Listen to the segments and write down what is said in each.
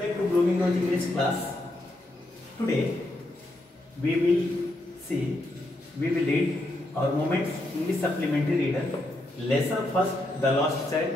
back to Blooming English class. Today we will see, we will read our Moments English Supplementary Reader. Lesson first, The Lost Child,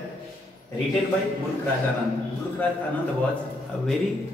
written by Mulkraj Anand. Mulkraj Anand was a very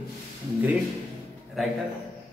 great writer.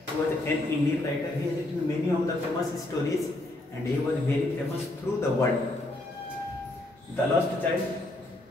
He was an Indian writer. He has written many of the famous stories and he was very famous through the world. The Lost Child.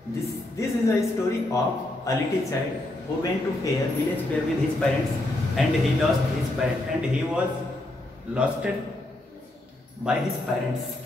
This, this is a story of a little child who went to fair, village fair with his parents and he lost his parents and he was lost by his parents.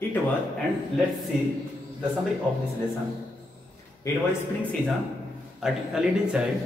It was and let's see the summary of this lesson. It was spring season. A, little child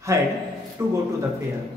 had to go to the fair.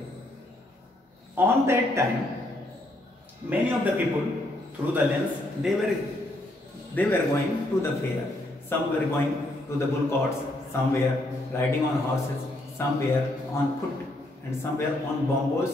On that time, many of the people through the lens they were they were going to the fair. Some were going to the bull carts, some were riding on horses, some were on foot, and some were on bombos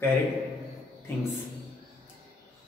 carried things.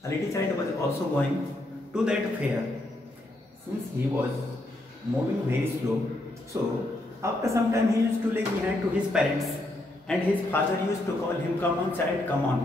A little child was also going to that fair. Since he was moving very slow, so after some time he used to lag behind to his parents and his father used to call him, come on child, come on.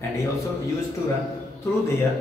And he also used to run through there,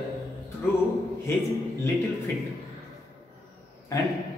through his little feet. And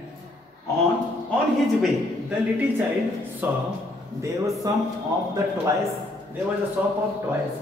on, on his way, the little child saw there was some of the toys, there was a shop of toys.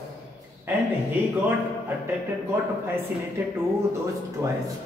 And he got attracted, got fascinated to those toys.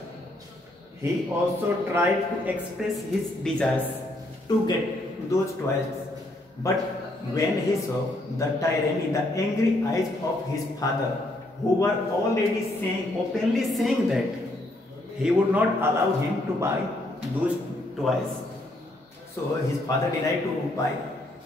He also tried to express his desires to get those toys. But when he saw the tyranny, the angry eyes of his father, who were already saying, openly saying that he would not allow him to buy those toys. So his father denied to buy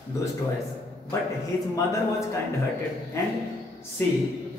those toys. But his mother was kind hearted and she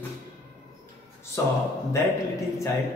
saw that little child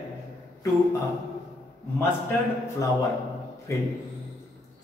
to a mustard flower field.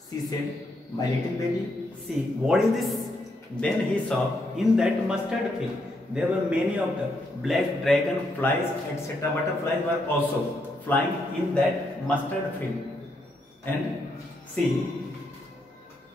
She said, My little baby, see, what is this? Then he saw in that mustard field there were many of the black dragon flies, etc. Butterflies were also flying in that mustard field. And see,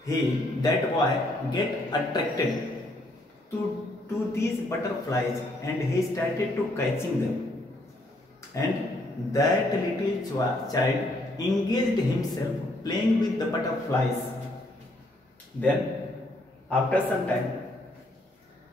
he, that boy, get attracted to, to these butterflies and he started to catching them. And that little child engaged himself playing with the butterflies. Then, after some time,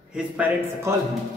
his parents called him,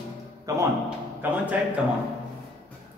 come on, come on child, come on.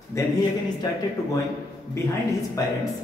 Then he again started to going behind his parents.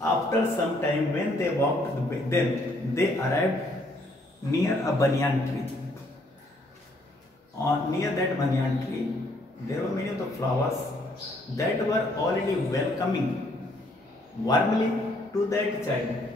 After some time when they walked then they arrived near a banyan tree. On near that banyan tree, there were many of the flowers that were already welcoming warmly to that child.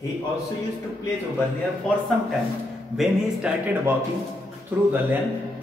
He also used to play over there for some time. When he started walking through the lane,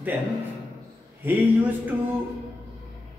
then he used to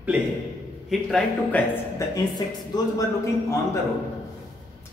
play. He tried to catch the insects, those were looking on the road.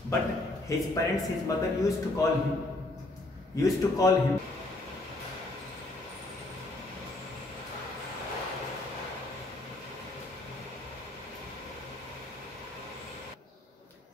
But his parents, his mother used to call him, used to call him.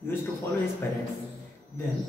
used to follow his parents. Then,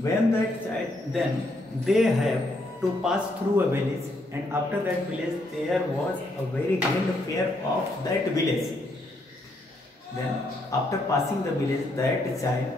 when that child, then they have to pass through a village, and after that village, there was a very grand fair of that village. Then, after passing the village, that child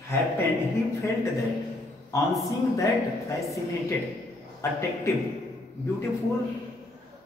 happened, he felt that on seeing that fascinated, attractive, beautiful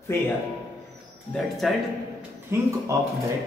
fair, that child think of that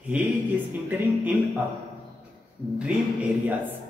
he is entering in a dream areas.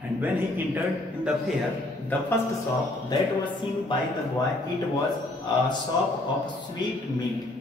And when he entered in the fair, the first shop that was seen by the boy, it was a shop of sweet meat.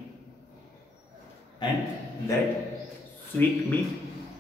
And that sweet meat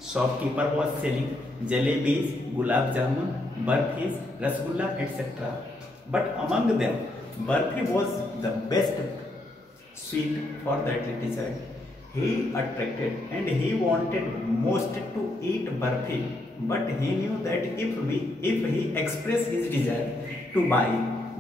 shopkeeper was selling jalebis, gulab jamun, barfis, rasgulla, etc. But among them, barfi was the best sweet for that child he attracted and he wanted most to eat barfi but he knew that if we if he expressed his desire to buy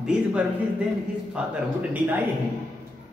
these barfis then his father would deny him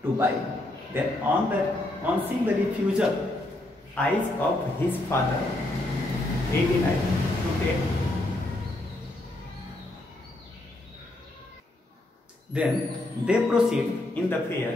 to buy then on the on seeing the refusal eyes of his father he denied to take. Then they proceed in the fair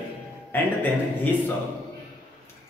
and then he saw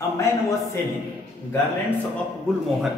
a man was selling garlands of gulmohar.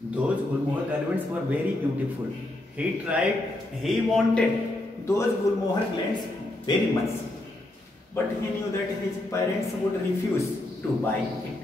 Those gulmohar garlands were very beautiful. He tried, he wanted those gulmohar garlands very much. But he knew that his parents would refuse to buy it,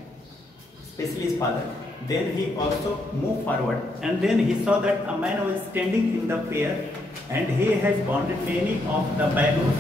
especially his father. Then he also moved forward and then he saw that a man was standing in the fair and he has bound many of the balloons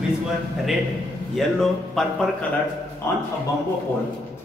which were red, yellow, purple colored on a bamboo pole.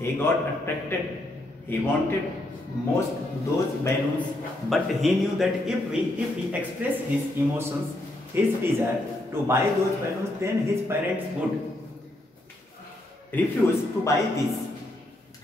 He got attracted. He wanted most those balloons, but he knew that if we if he express his emotions, his desire to buy those balloons, then his parents would refuse to buy these.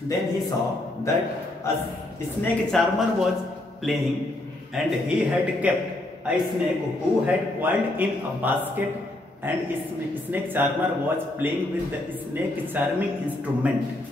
Then he saw that a snake charmer was playing and he had kept a snake who had coiled in a basket and snake charmer was playing with the snake charming instrument.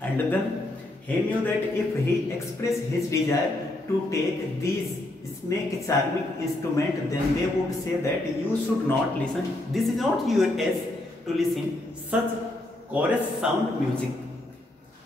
And then he knew that if he expressed his desire to take these snake charming instrument, then they would say that you should not listen. This is not your age to listen such chorus sound music.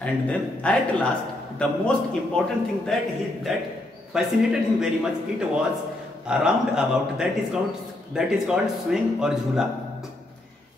And then at last the most important thing that he that fascinated him very much it was around about that is called that is called swing or jhula.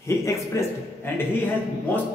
He expressed and he has most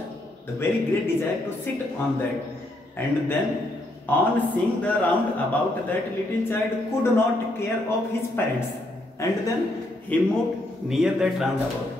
the very great desire to sit on that. And then on seeing the round about that little child could not care of his parents and then he moved near that roundabout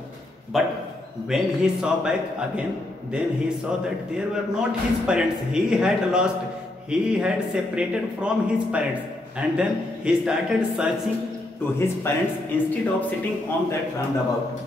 but when he saw back again then he saw that there were not his parents. He had lost, he had separated from his parents. And then he started searching to his parents instead of sitting on that roundabout.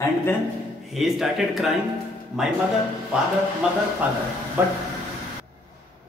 And then he started crying, my mother, father, mother, father. But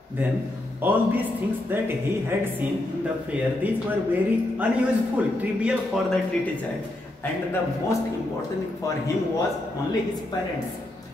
then all these things that he had seen in the fair, these were very unuseful, trivial for that little child. And the most important for him was only his parents.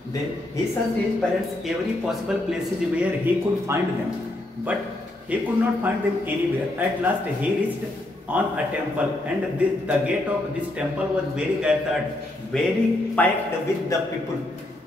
Then he searched his parents every possible places where he could find them. But he could not find them anywhere. At last he reached on a temple and this, the gate of this temple was very gathered, very packed with the people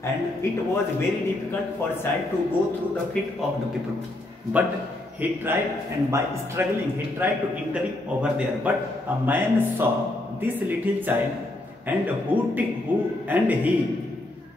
and it was very difficult for child to go through the feet of the people. But he tried and by struggling he tried to enter over there. But a man saw this little child and who, who and he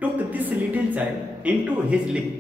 took this little child into his lip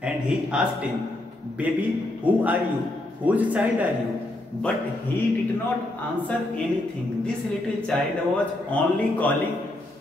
and he asked him, Baby, who are you? Whose child are you? But he did not answer anything. This little child was only calling,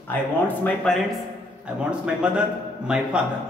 I want my parents, I want my mother, my father.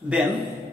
Then,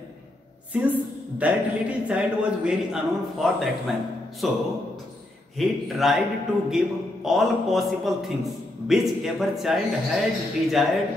since that little child was very unknown for that man, so he tried to give all possible things which ever child had desired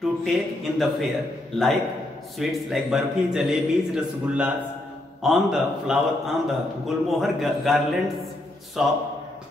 to take in the fair like sweets like barfi, jalebis, rasgullas on the flower on the gulmohar garlands shop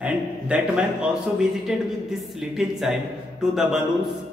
and that man also visited with this little child to the balloons.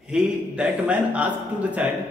He that man asked to the child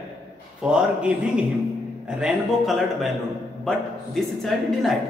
for giving him rainbow colored balloon but this child denied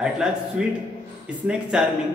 at last sweet snake charming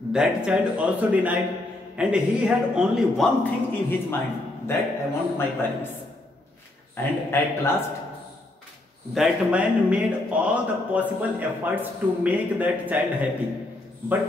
that child also denied and he had only one thing in his mind that I want my parents. And at last, that man made all the possible efforts to make that child happy. But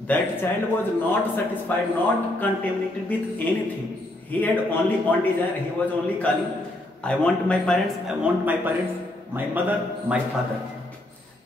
that child was not satisfied, not contaminated with anything. He had only one desire, he was only calling, I want my parents, I want my parents, my mother, my father.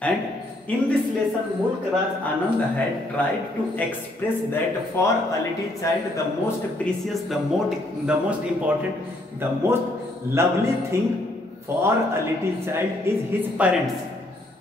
And in this lesson, Mulk Raj Anand had tried to express that for a little child, the most precious, the most, the most important, the most lovely thing for a little child is his parents.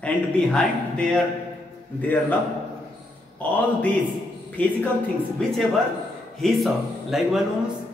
And behind their, their love, all these physical things, whichever he saw, like balloons,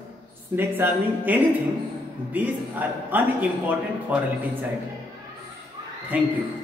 snake charming, anything, these are unimportant for a little child. Thank you.